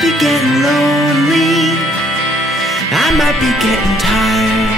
must be getting lonely. I might be getting tired.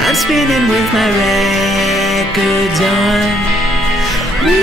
I'm spinning with my records on. We,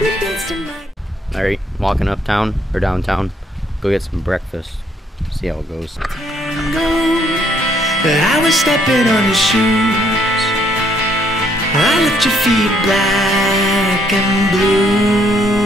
we danced in my. Alright, walking uptown or downtown. Go get some breakfast. See how it goes. tango. I was stepping on your shoes. I left your feet black and blue.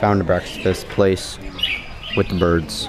Found a breakfast place with the birds.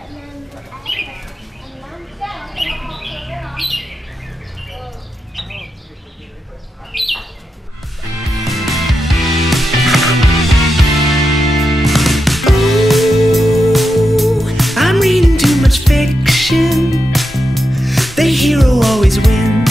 Hero always wins.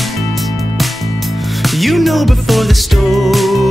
You know before the story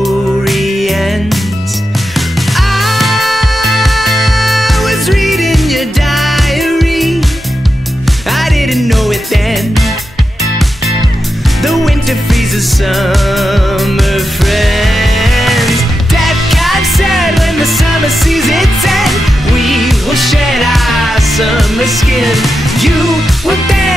The winter freezes summer friends. Death God said when the summer sees its end, we will shed our summer skin.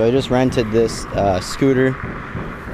So I just rented this uh, scooter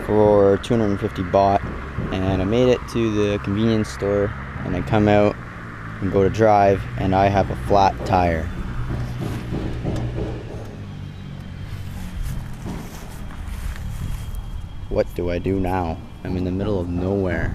for 250 baht and I made it to the convenience store and I come out and go to drive and I have a flat tire. What do I do now? I'm in the middle of nowhere.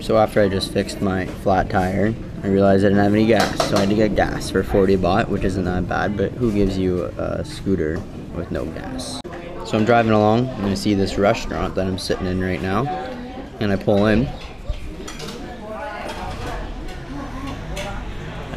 So after I just fixed my flat tire, I realized I didn't have any gas. So I had to get gas for 40 baht, which isn't that bad, but who gives you a scooter with no gas? So I'm driving along, I'm gonna see this restaurant that I'm sitting in right now, and I pull in.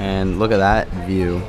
And look at that view.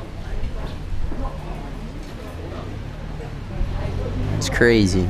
It's crazy.